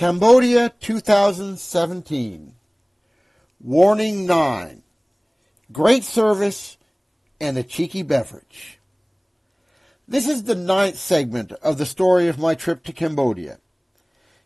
Cambodia 2017. Warning 9. Great service and a cheeky beverage. This is the ninth segment of the story of my trip to Cambodia.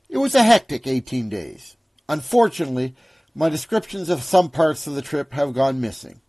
It was a hectic 18 days. Unfortunately, my descriptions of some parts of the trip have gone missing.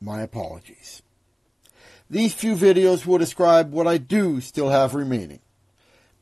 My apologies. These few videos will describe what I do still have remaining.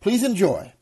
Please enjoy.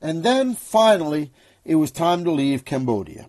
And then, finally, it was time to leave Cambodia.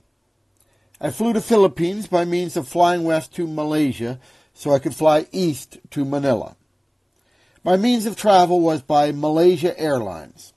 I flew to the Philippines by means of flying west to Malaysia so I could fly east to Manila. My means of travel was by Malaysia Airlines.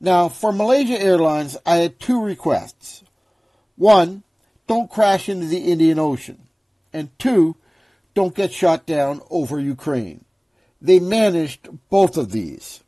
Now, for Malaysia Airlines, I had two requests. One, don't crash into the Indian Ocean. And two, don't get shot down over Ukraine. They managed both of these.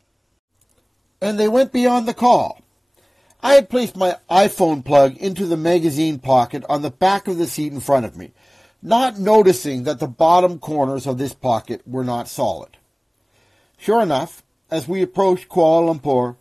And they went beyond the call. I had placed my iPhone plug into the magazine pocket on the back of the seat in front of me, not noticing that the bottom corners of this pocket were not solid. Sure enough, as we approached Kuala Lumpur,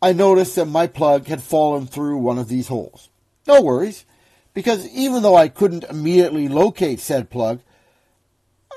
I noticed that my plug had fallen through one of these holes. No worries, because even though I couldn't immediately locate said plug,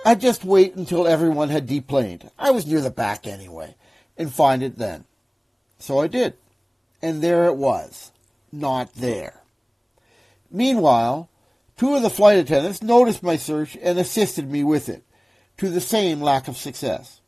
I'd just wait until everyone had deplaned. I was near the back anyway, and find it then. So I did. And there it was. Not there. Meanwhile, two of the flight attendants noticed my search and assisted me with it, to the same lack of success.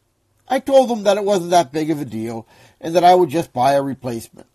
I told them that it wasn't that big of a deal and that I would just buy a replacement.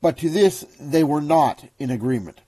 But to this they were not in agreement.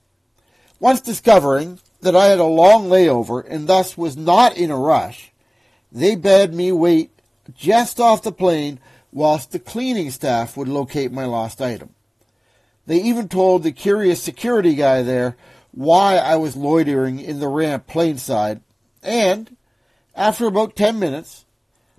Once discovering that I had a long layover and thus was not in a rush, they bade me wait just off the plane whilst the cleaning staff would locate my lost item. They even told the curious security guy there why I was loitering in the ramp planeside, and after about ten minutes,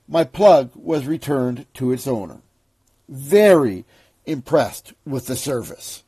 my plug was returned to its owner. Very impressed with the service.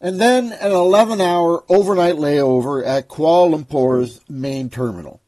And then an 11 hour overnight layover at Kuala Lumpur's main terminal.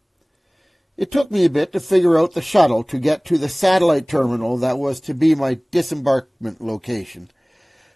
It took me a bit to figure out the shuttle to get to the satellite terminal that was to be my disembarkment location.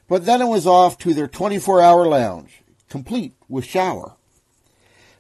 But then it was off to their 24 hour lounge, complete with shower.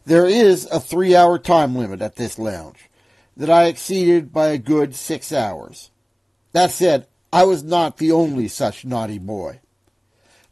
There is a three hour time limit at this lounge that I exceeded by a good six hours. That said, I was not the only such naughty boy.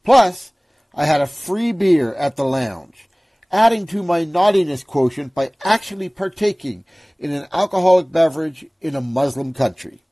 Plus, I had a free beer at the lounge, adding to my naughtiness quotient by actually partaking in an alcoholic beverage in a Muslim country.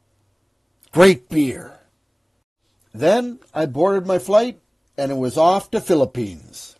Great beer. Then I boarded my flight and it was off to Philippines.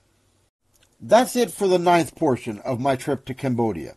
That's it for the ninth portion of my trip to Cambodia.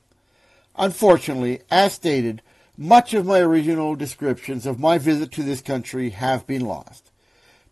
Unfortunately, as stated, much of my original descriptions of my visit to this country have been lost.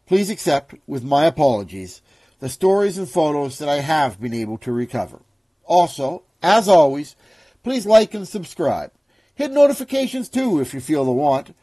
Please accept, with my apologies, the stories and photos that I have been able to recover. Also, as always, please like and subscribe. Hit notifications too if you feel the want.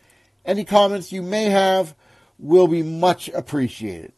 Any comments you may have will be much appreciated.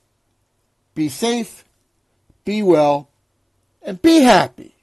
Be safe, be well, and be happy.